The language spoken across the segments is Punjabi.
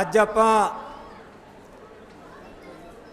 ਅੱਜ ਆਪਾਂ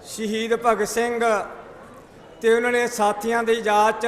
ਸ਼ਹੀਦ ਭਗਤ ਸਿੰਘ ਤੇ ਉਹਨਾਂ ਦੇ ਸਾਥੀਆਂ ਦੀ ਯਾਦ 'ਚ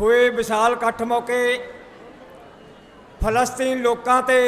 ਹੋਏ ਵਿਸ਼ਾਲ ਇਕੱਠ ਮੌਕੇ ਫਲਸਤੀਨ ਲੋਕਾਂ ਤੇ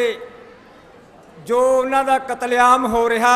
ਜੋ ਉਹਨਾਂ ਦਾ ਕਤਲੇਆਮ ਹੋ ਰਿਹਾ,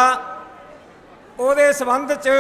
ਉਹਦੇ ਸੰਬੰਧ 'ਚ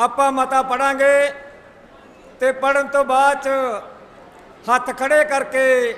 ਆਪਾਂ ਮਤਾ ਪੜਾਂਗੇ ਤੇ ਪੜਨ ਤੋਂ ਬਾਅਦ 'ਚ ਹੱਥ ਖੜੇ ਕਰਕੇ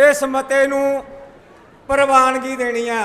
ਇਸ ਮਤੇ ਨੂੰ ਪ੍ਰਵਾਨਗੀ ਦੇਣੀ ਆ।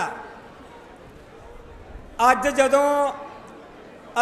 ਅੱਜ ਜਦੋਂ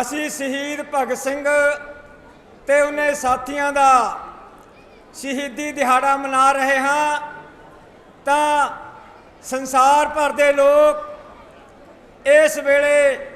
ਅਸੀਂ ਸ਼ਹੀਦ ਭਗਤ ਸਿੰਘ ਤੇ ਉਹਨੇ ਸਾਥੀਆਂ ਦਾ ਸ਼ਹੀਦੀ ਦਿਹਾੜਾ ਮਨਾ ਰਹੇ ਹਾਂ, ਤਾਂ ਸੰਸਾਰ ਭਰ ਦੇ ਲੋਕ ਇਸ ਵੇਲੇ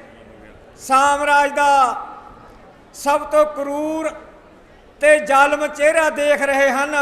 ਸਾਮਰਾਜ ਦਾ ਸਭ ਤੋਂ ਕਰੂਰ ਤੇ ਜ਼ਾਲਮ ਚਿਹਰਾ ਦੇਖ ਰਹੇ ਹਨ।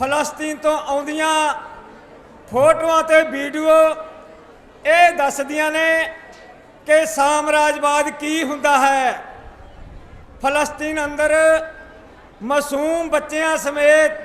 ਫਲਸਤੀਨ ਤੋਂ ਆਉਂਦੀਆਂ ਫੋਟੋਆਂ ਤੇ ਵੀਡੀਓ ਇਹ ਦੱਸਦੀਆਂ ਨੇ ਕਿ ਸਾਮਰਾਜਵਾਦ ਕੀ ਹੁੰਦਾ ਹੈ। ਫਲਸਤੀਨ ਅੰਦਰ ਮਾਸੂਮ ਬੱਚਿਆਂ ਸਮੇਤ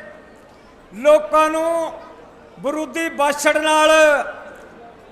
ਲੋਕਾਂ ਨੂੰ ਬਰੂਦੀ ਬਾਛੜ ਨਾਲ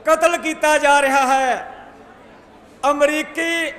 ਕਤਲ ਕੀਤਾ ਜਾ ਰਿਹਾ ਹੈ। ਅਮਰੀਕੀ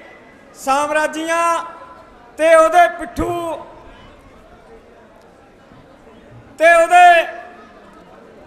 ਸਾਮਰਾਜੀਆਂ ਤੇ ਉਹਦੇ ਪਿੱਠੂ ਤੇ ਉਹਦੇ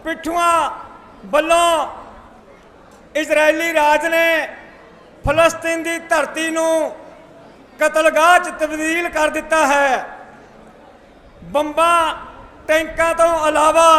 ਪਿੱਠੂਆਂ ਵੱਲੋਂ ਇਜ਼ਰਾਈਲੀ ਰਾਜ ਨੇ ਫਲਸਤੀਨ ਦੀ ਧਰਤੀ ਨੂੰ ਕਤਲਗਾਹ 'ਚ ਤਬਦੀਲ ਕਰ ਦਿੱਤਾ ਹੈ। ਬੰਬਾਂ ਟੈਂਕਾਂ ਤੋਂ ਇਲਾਵਾ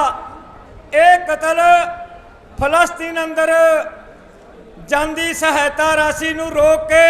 ਇਹ ਕਤਲ ਫਲਸਤੀਨ ਅੰਦਰ ਜਾਂਦੀ ਸਹਾਇਤਾ ਰਾਸ਼ੀ ਨੂੰ ਰੋਕ ਕੇ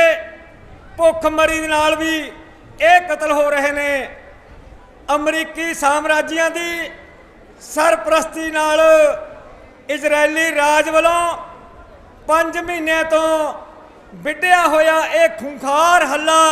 ਭੁੱਖਮਰੀ ਦੇ ਨਾਲ ਵੀ ਇਹ ਕਤਲ ਹੋ ਰਹੇ ਨੇ। ਅਮਰੀਕੀ ਸਾਮਰਾਜੀਆਂ ਦੀ ਸਰਪ੍ਰਸਤੀ ਨਾਲ ਇਜ਼ਰਾਈਲੀ ਰਾਜ ਵੱਲੋਂ 5 ਮਹੀਨਿਆਂ ਤੋਂ ਵਿੱਢਿਆ ਹੋਇਆ ਇਹ ਖੁੰਖਾਰ ਹੱਲਾ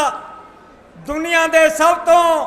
ਦੁਨੀਆ ਦੇ ਸਭ ਤੋਂ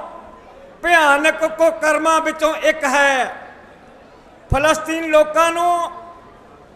ਭਿਆਨਕ ਕੁਕਰਮਾਂ ਵਿੱਚੋਂ ਇੱਕ ਹੈ। ਫਲਸਤੀਨ ਲੋਕਾਂ ਨੂੰ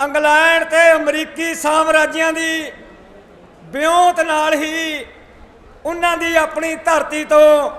ਇੰਗਲੈਂਡ ਤੇ ਅਮਰੀਕੀ ਸਾਮਰਾਜੀਆਂ ਦੀ ਵਿਉਂਤ ਨਾਲ ਹੀ ਉਹਨਾਂ ਦੀ ਆਪਣੀ ਧਰਤੀ ਤੋਂ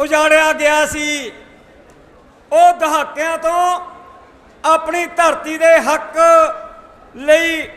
ਉਜਾੜਿਆ ਗਿਆ ਸੀ। ਉਹ ਦਹਾਕਿਆਂ ਤੋਂ ਆਪਣੀ ਧਰਤੀ ਦੇ ਹੱਕ ਲਈ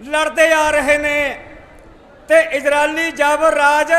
ਲੜਦੇ ਆ ਰਹੇ ਨੇ ਤੇ ਇਜ਼ਰਾਈਲੀ ਜਾਬਰ ਰਾਜ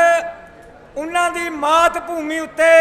ਉਹਨਾਂ ਦੀ ਮਾਤ ਭੂਮੀ ਉੱਤੇ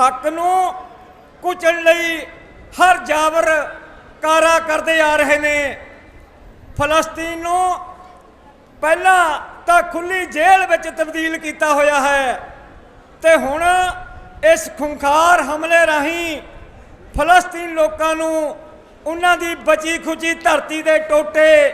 ਹੱਕ ਨੂੰ ਕੁਚਣ ਲਈ ਹਰ ਜਾਬਰ ਕਾਰਾ ਕਰਦੇ ਆ ਰਹੇ ਨੇ। ਫਲਸਤੀਨ ਨੂੰ ਪਹਿਲਾਂ ਤਾਂ ਖੁੱਲੀ ਜੇਲ੍ਹ ਵਿੱਚ ਤਬਦੀਲ ਕੀਤਾ ਹੋਇਆ ਹੈ ਤੇ ਹੁਣ ਇਸ ਖੁੰਖਾਰ ਹਮਲੇ ਰਾਹੀਂ ਫਲਸਤੀਨ ਲੋਕਾਂ ਨੂੰ ਉਹਨਾਂ ਦੀ ਬਚੀ ਖੁਚੀ ਧਰਤੀ ਦੇ ਟੋਟੇ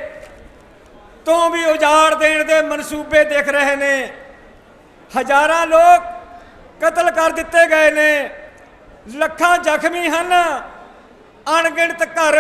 ਤੋਂ ਵੀ ਉਜਾੜ ਦੇਣ ਦੇ ਮਨਸੂਬੇ ਦਿਖ ਰਹੇ ਨੇ। ਹਜ਼ਾਰਾਂ ਲੋਕ ਕਤਲ ਕਰ ਦਿੱਤੇ ਗਏ ਨੇ। ਲੱਖਾਂ ਜ਼ਖਮੀ ਹਨ। ਅਣਗਿਣਤ ਘਰ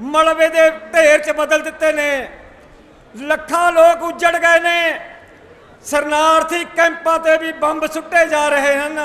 ਮਲਬੇ ਦੇ ਢੇਰ 'ਚ ਬਦਲ ਦਿੱਤੇ ਨੇ। ਲੱਖਾਂ ਲੋਕ ਉੱਜੜ ਗਏ ਨੇ। ਸਰਨਾਰਥੀ ਕੈਂਪਾਂ ਤੇ ਵੀ ਬੰਬ ਸੁੱਟੇ ਜਾ ਰਹੇ ਹਨ।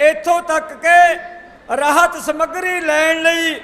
ਇੱਥੋਂ ਤੱਕ ਕਿ ਰਾਹਤ ਸਮੱਗਰੀ ਲੈਣ ਲਈ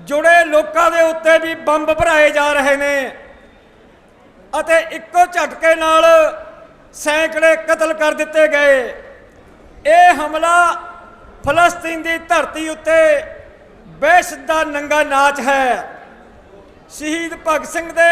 ਜੁੜੇ ਲੋਕਾਂ ਦੇ ਉੱਤੇ ਵੀ ਬੰਬ ਭਰਾਏ ਜਾ ਰਹੇ ਨੇ ਅਤੇ ਇੱਕੋ ਝਟਕੇ ਨਾਲ ਸੈਂਕੜੇ ਕਤਲ ਕਰ ਦਿੱਤੇ ਗਏ। ਇਹ ਹਮਲਾ ਫਲਸਤੀਨ ਦੀ ਧਰਤੀ ਉੱਤੇ ਬਹਿਸ਼ਤ ਦਾ ਨੰਗਾ ਨਾਚ ਹੈ। ਸ਼ਹੀਦ ਭਗਤ ਸਿੰਘ ਦੇ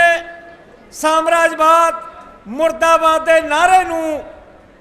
ਸਾਮਰਾਜਵਾਦ ਮੁਰਦਾਬਾਦ ਦੇ ਨਾਰੇ ਨੂੰ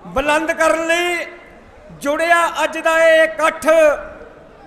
ਬੁਲੰਦ ਕਰਨ ਲਈ ਜੁੜਿਆ ਅੱਜ ਦਾ ਇਹ ਇਕੱਠ।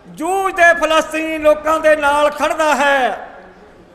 ਜੂਝਦੇ ਫਲਸਤੀਨੀ ਲੋਕਾਂ ਦੇ ਨਾਲ ਖੜਦਾ ਹੈ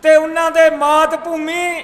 ਤੇ ਉਹਨਾਂ ਦੇ ਮਾਤ ਭੂਮੀ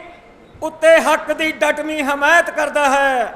ਉੱਤੇ ਹੱਕ ਦੀ ਡਟਵੀਂ ਹਮਾਇਤ ਕਰਦਾ ਹੈ।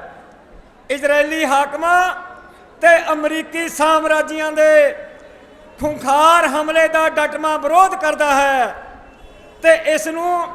ਇਜ਼ਰਾਈਲੀ ਹਾਕਮਾਂ ਤੇ ਅਮਰੀਕੀ ਸਾਮਰਾਜੀਆਂ ਦੇ ਖੁੰਖਾਰ ਹਮਲੇ ਦਾ ਡਟਮਾ ਵਿਰੋਧ ਕਰਦਾ ਹੈ ਤੇ ਇਸ ਨੂੰ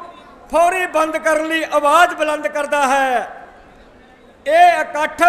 ਫੌਰੀ ਬੰਦ ਕਰਨ ਲਈ ਆਵਾਜ਼ ਬੁਲੰਦ ਕਰਦਾ ਹੈ। ਇਹ ਇਕੱਠ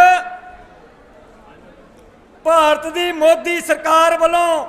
ਭਾਰਤ ਦੀ ਮੋਦੀ ਸਰਕਾਰ ਵੱਲੋਂ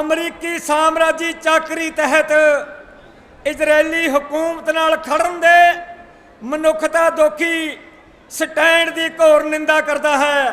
ਅਮਰੀਕੀ ਸਾਮਰਾਜੀ ਚਾਕਰੀ ਤਹਿਤ ਇਜ਼ਰਾਈਲੀ ਹਕੂਮਤ ਨਾਲ ਖੜਨ ਦੇ ਮਨੁੱਖਤਾ ਦੋਖੀ ਸਟੈਂਡ ਦੀ ਘੋਰ ਨਿੰਦਾ ਕਰਦਾ ਹੈ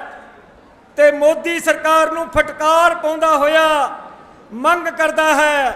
ਤੇ ਮੋਦੀ ਸਰਕਾਰ ਨੂੰ ਫਟਕਾਰ ਪਾਉਂਦਾ ਹੋਇਆ ਮੰਗ ਕਰਦਾ ਹੈ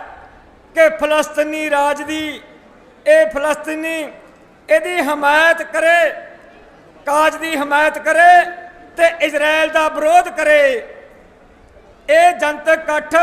ਕਿ ਫਲਸਤੀਨੀ ਰਾਜ ਦੀ ਇਹ ਫਲਸਤੀਨੀ ਇਹਦੀ ਹਮਾਇਤ ਕਰੇ, ਕਾਜ ਦੀ ਹਮਾਇਤ ਕਰੇ ਤੇ ਇਜ਼ਰਾਈਲ ਦਾ ਵਿਰੋਧ ਕਰੇ। ਇਹ ਜਨਤਕ ਇਕੱਠ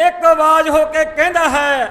ਇੱਕ ਆਵਾਜ਼ ਹੋ ਕੇ ਕਹਿੰਦਾ ਹੈ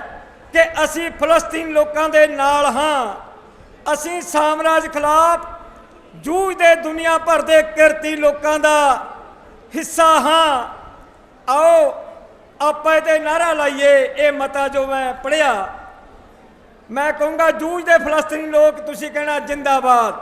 ਕਿ ਅਸੀਂ ਫਲਸਤੀਨ ਲੋਕਾਂ ਦੇ ਨਾਲ ਹਾਂ। ਅਸੀਂ ਸਾਮਰਾਜ ਖਿਲਾਫ ਜੂਝ ਦੇ ਦੁਨੀਆ ਭਰ ਦੇ ਕਿਰਤੀ ਲੋਕਾਂ ਦਾ ਹਿੱਸਾ ਹਾਂ। ਆਓ, ਆਪਾਂ ਇਹਦੇ ਨਾਰਾ ਲਾਈਏ, ਇਹ ਮਤਾ ਜੋ ਮੈਂ ਪੜਿਆ ਮੈਂ ਕਹੂੰਗਾ ਜੂਝਦੇ ਫਲਸਤੀਨੀ ਲੋਕ, ਤੁਸੀਂ ਕਹਿਣਾ ਜਿੰਦਾਬਾਦ।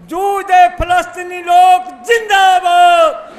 ਜੂਝਦੇ ਫਲਸਤੀਨੀ ਲੋਕ ਜਿੰਦਾਬਾਦ।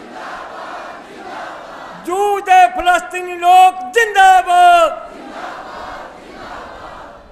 ਜੂਝਦੇ ਫਲਸਤੀਨੀ ਲੋਕ ਜਿੰਦਾਬਾਦ।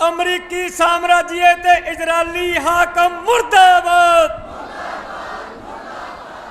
ਅਮਰੀਕੀ ਸਾਮਰਾਜੀਏ ਤੇ ਇਜ਼ਰਾਈਲੀ ਹਾਕਮ ਮੁਰਦਾਬਾਦ।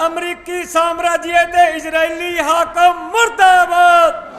ਅਮਰੀਕੀ ਸਾਮਰਾਜੀਏ ਤੇ ਇਜ਼ਰਾਈਲੀ ਹਾਕਮ ਮੁਰਦਾਬਾਦ।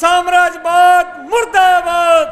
ਸਾਮਰਾਜਵਾਦ ਮੁਰਦਾਬਾਦ।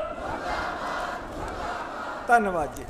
ਧੰਨਵਾਦ ਜੀ।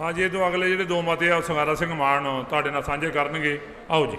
ਹਾਂਜੀ ਇਹ ਤੋਂ ਅਗਲੇ ਜਿਹੜੇ ਦੋ ਮਤੇ ਆ ਸੰਗਾਰਾ ਸਿੰਘ ਮਾਨ ਤੁਹਾਡੇ ਨਾਲ ਸਾਂਝੇ ਕਰਨਗੇ। ਆਓ ਜੀ।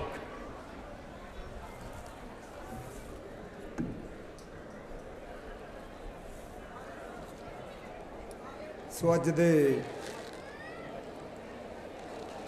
ਸੋ ਅੱਜ ਦੇ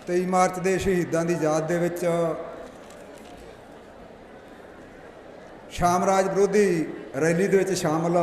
23 ਮਾਰਚ ਦੇ ਸ਼ਹੀਦਾਂ ਦੀ ਯਾਦ ਦੇ ਵਿੱਚ ਸ਼ਾਮਰਾਜ ਵਿਰੋਧੀ ਰੈਲੀ ਦੇ ਵਿੱਚ ਸ਼ਾਮਲ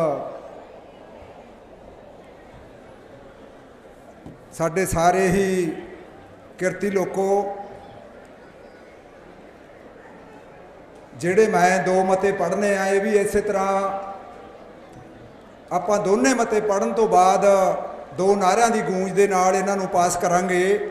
ਸਾਡੇ ਸਾਰੇ ਹੀ ਕਿਰਤੀ ਲੋਕੋ, ਜਿਹੜੇ ਮੈਂ ਦੋ ਮਤੇ ਪੜ੍ਹਨੇ ਆ, ਇਹ ਵੀ ਇਸੇ ਤਰ੍ਹਾਂ ਆਪਾਂ ਦੋਨੇ ਮਤੇ ਪੜਨ ਤੋਂ ਬਾਅਦ ਦੋ ਨਾਰਿਆਂ ਦੀ ਗੂੰਜ ਦੇ ਨਾਲ ਇਹਨਾਂ ਨੂੰ ਪਾਸ ਕਰਾਂਗੇ।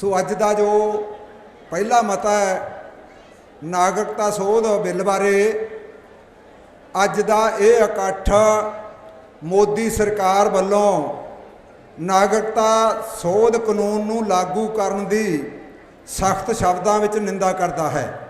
ਸੋ ਅੱਜ ਦਾ ਜੋ ਪਹਿਲਾ ਮਤਾ ਹੈ ਨਾਗਰਿਕਤਾ ਸੋਧ ਬਿੱਲ ਬਾਰੇ ਅੱਜ ਦਾ ਇਹ ਇਕੱਠ ਮੋਦੀ ਸਰਕਾਰ ਵੱਲੋਂ ਨਾਗਰਿਕਤਾ ਸੋਧ ਕਾਨੂੰਨ ਨੂੰ ਲਾਗੂ ਕਰਨ ਦੀ ਸਖਤ ਸ਼ਬਦਾਂ ਵਿੱਚ ਨਿੰਦਾ ਕਰਦਾ ਹੈ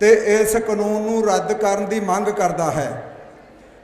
ਤੇ ਇਸ ਕਾਨੂੰਨ ਨੂੰ ਰੱਦ ਕਰਨ ਦੀ ਮੰਗ ਕਰਦਾ ਹੈ।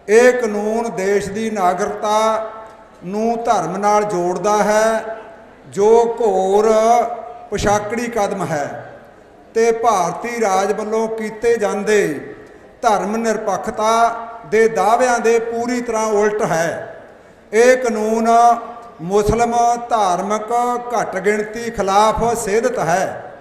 ਇਹ ਕਾਨੂੰਨ ਦੇਸ਼ ਦੀ ਨਾਗਰਿਕਤਾ ਨੂੰ ਧਰਮ ਨਾਲ ਜੋੜਦਾ ਹੈ, ਜੋ ਘੋਰ ਪਛਾਕੜੀ ਕਦਮ ਹੈ। ਤੇ ਭਾਰਤੀ ਰਾਜ ਵੱਲੋਂ ਕੀਤੇ ਜਾਂਦੇ ਧਰਮ ਨਿਰਪੱਖਤਾ ਦੇ ਦਾਅਵਿਆਂ ਦੇ ਪੂਰੀ ਤਰ੍ਹਾਂ ਉਲਟ ਹੈ। ਇਹ ਕਾਨੂੰਨ ਮੁਸਲਮ ਧਾਰਮਿਕ ਘੱਟ ਗਿਣਤੀ ਖਿਲਾਫ ਸਿੱਧਤ ਹੈ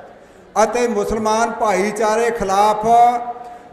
ਅਤੇ ਮੁਸਲਮਾਨ ਭਾਈਚਾਰੇ ਖਿਲਾਫ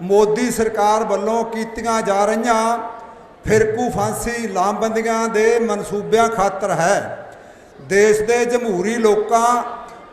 ਮੋਦੀ ਸਰਕਾਰ ਵੱਲੋਂ ਕੀਤੀਆਂ ਜਾ ਰਹੀਆਂ ਫਿਰਕੂ ਫਾਂਸੀ, ਲਾਮਬੰਦੀਆਂ ਦੇ ਮਨਸੂਬਿਆਂ ਖਾਤਰ ਹੈ। ਦੇਸ਼ ਦੇ ਜਮਹੂਰੀ ਲੋਕਾਂ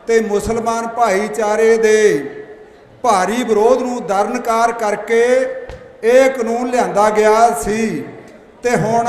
ਤੇ ਮੁਸਲਮਾਨ ਭਾਈਚਾਰੇ ਦੇ ਭਾਰੀ ਵਿਰੋਧ ਨੂੰ ਦਰਨਕਾਰ ਕਰਕੇ ਇਹ ਕਾਨੂੰਨ ਲਿਆਂਦਾ ਗਿਆ ਸੀ। ਤੇ ਹੁਣ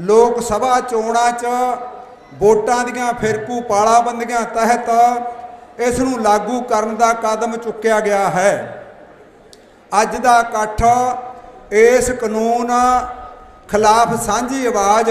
ਲੋਕ ਸਭਾ ਚੋਣਾਂ 'ਚ ਵੋਟਾਂ ਦੀਆਂ ਫਿਰਕੂ ਪਾਲਾਬੰਦੀਆਂ ਤਹਿਤ ਇਸ ਨੂੰ ਲਾਗੂ ਕਰਨ ਦਾ ਕਦਮ ਚੁੱਕਿਆ ਗਿਆ ਹੈ। ਅੱਜ ਦਾ ਇਕੱਠ ਇਸ ਕਾਨੂੰਨ ਖਿਲਾਫ ਸਾਂਝੀ ਆਵਾਜ਼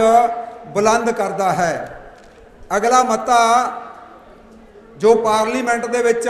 ਬੁਲੰਦ ਕਰਦਾ ਹੈ। ਅਗਲਾ ਮਤਾ ਜੋ ਪਾਰਲੀਮੈਂਟ ਦੇ ਵਿੱਚ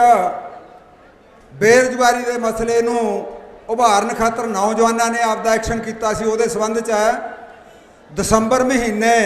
ਬੇਰੁਜ਼ਗਾਰੀ ਦੇ ਮਸਲੇ ਨੂੰ ਉਭਾਰਨ ਖਾਤਰ ਨੌਜਵਾਨਾਂ ਨੇ ਆਪਦਾ ਐਕਸ਼ਨ ਕੀਤਾ ਸੀ, ਉਹਦੇ ਸੰਬੰਧ 'ਚ ਹੈ। ਦਸੰਬਰ ਮਹੀਨੇ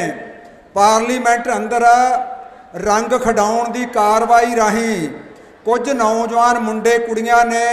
ਪਾਰਲੀਮੈਂਟ ਅੰਦਰ ਰੰਗ ਖਡਾਉਣ ਦੀ ਕਾਰਵਾਈ ਰਾਹੀਂ ਕੁਝ ਨੌਜਵਾਨ ਮੁੰਡੇ ਕੁੜੀਆਂ ਨੇ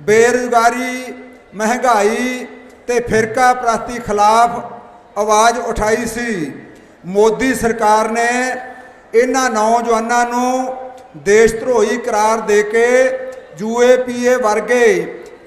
ਬੇਰੁਜ਼ਗਾਰੀ, ਮਹਿੰਗਾਈ ਤੇ ਫਿਰਕਾ ਪ੍ਰਸਤੀ ਖਿਲਾਫ ਆਵਾਜ਼ ਉਠਾਈ ਸੀ। ਮੋਦੀ ਸਰਕਾਰ ਨੇ ਇਹਨਾਂ ਨੌਜਵਾਨਾਂ ਨੂੰ ਦੇਸ਼ ਧਰੋਹੀ ਕਰਾਰ ਦੇ ਕੇ ਯੂਏਪੀਏ ਵਰਗੇ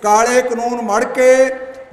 ਕਾਲੇ ਕਾਨੂੰਨ ਮੜ ਕੇ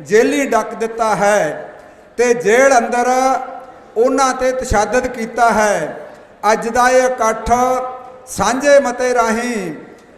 ਜੇਲੀ ਡੱਕ ਦਿੱਤਾ ਹੈ ਤੇ ਜੇਲ੍ਹ ਅੰਦਰ ਉਹਨਾਂ ਤੇ ਤਸ਼ੱਦਦ ਕੀਤਾ ਹੈ। ਅੱਜ ਦਾ ਇਹ ਇਕੱਠ ਸਾਂਝੇ ਮਤੇ ਰਾਹੀਂ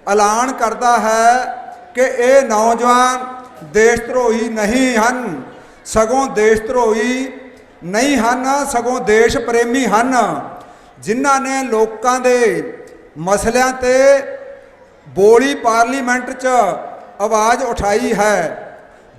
ਐਲਾਨ ਕਰਦਾ ਹੈ ਕਿ ਇਹ ਨੌਜਵਾਨ ਦੇਸ਼ ਧਰੋਹੀ ਨਹੀਂ ਹਨ, ਸਗੋਂ ਦੇਸ਼ ਧਰੋਹੀ ਨਹੀਂ ਹਨ, ਸਗੋਂ ਦੇਸ਼ ਪ੍ਰੇਮੀ ਹਨ, ਜਿਨ੍ਹਾਂ ਨੇ ਲੋਕਾਂ ਦੇ ਮਸਲਿਆਂ ਤੇ ਬੋਲੀ ਪਾਰਲੀਮੈਂਟ 'ਚ ਆਵਾਜ਼ ਉਠਾਈ ਹੈ।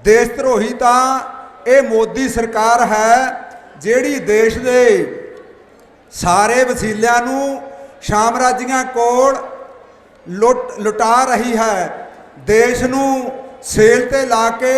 ਦੇਸ਼ ਧਰੋਹੀ ਤਾਂ ਇਹ ਮੋਦੀ ਸਰਕਾਰ ਹੈ ਜਿਹੜੀ ਦੇਸ਼ ਦੇ ਸਾਰੇ ਵਸੀਲਿਆਂ ਨੂੰ ਸਾਮਰਾਜੀਆਂ ਕੋਲ ਲੁੱਟ, ਲੁਟਾ ਰਹੀ ਹੈ। ਦੇਸ਼ ਨੂੰ ਸੇਲ ਤੇ ਲਾ ਕੇ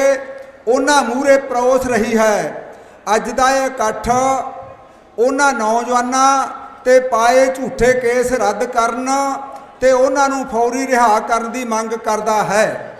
ਉਹਨਾਂ ਮੂਹਰੇ ਪਰੋਸ ਰਹੀ ਹੈ। ਅੱਜ ਦਾ ਇਹ ਇਕੱਠ ਉਹਨਾਂ ਨੌਜਵਾਨਾਂ ਤੇ ਪਾਏ ਝੂਠੇ ਕੇਸ ਰੱਦ ਕਰਨ ਤੇ ਉਹਨਾਂ ਨੂੰ ਫੌਰੀ ਰਿਹਾ ਕਰਨ ਦੀ ਮੰਗ ਕਰਦਾ ਹੈ।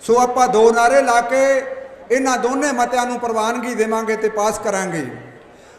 ਸੋ ਆਪਾਂ ਦੋ ਨਾਰੇ ਲਾ ਕੇ ਇਹਨਾਂ ਦੋਨੇ ਮਤਿਆਂ ਨੂੰ ਪ੍ਰਵਾਨਗੀ ਦੇਵਾਂਗੇ ਤੇ ਪਾਸ ਕਰਾਂਗੇ।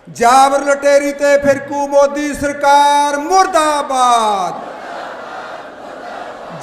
ਜਾਬਰ ਲਟੇਰੀ ਤੇ ਫਿਰਕੂ ਮੋਦੀ ਸਰਕਾਰ, ਮੁਰਦਾਬਾਦ!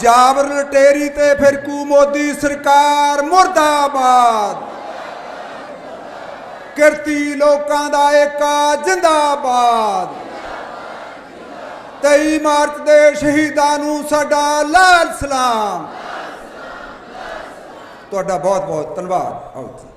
ਜਾਬਰ ਲਟੇਰੀ ਤੇ ਫਿਰਕੂ ਮੋਦੀ ਸਰਕਾਰ, ਮੁਰਦਾਬਾਦ! ਕਿਰਤੀ ਲੋਕਾਂ ਦਾ ਏਕਾ, ਜਿੰਦਾਬਾਦ! 23 ਮਾਰਚ ਦੇ ਸ਼ਹੀਦਾਂ ਨੂੰ ਸਾਡਾ ਲਾਲ ਸਲਾਮ। ਤੁਹਾਡਾ ਬਹੁਤ ਬਹੁਤ ਧੰਨਵਾਦ। ਆਓ ਜੀ।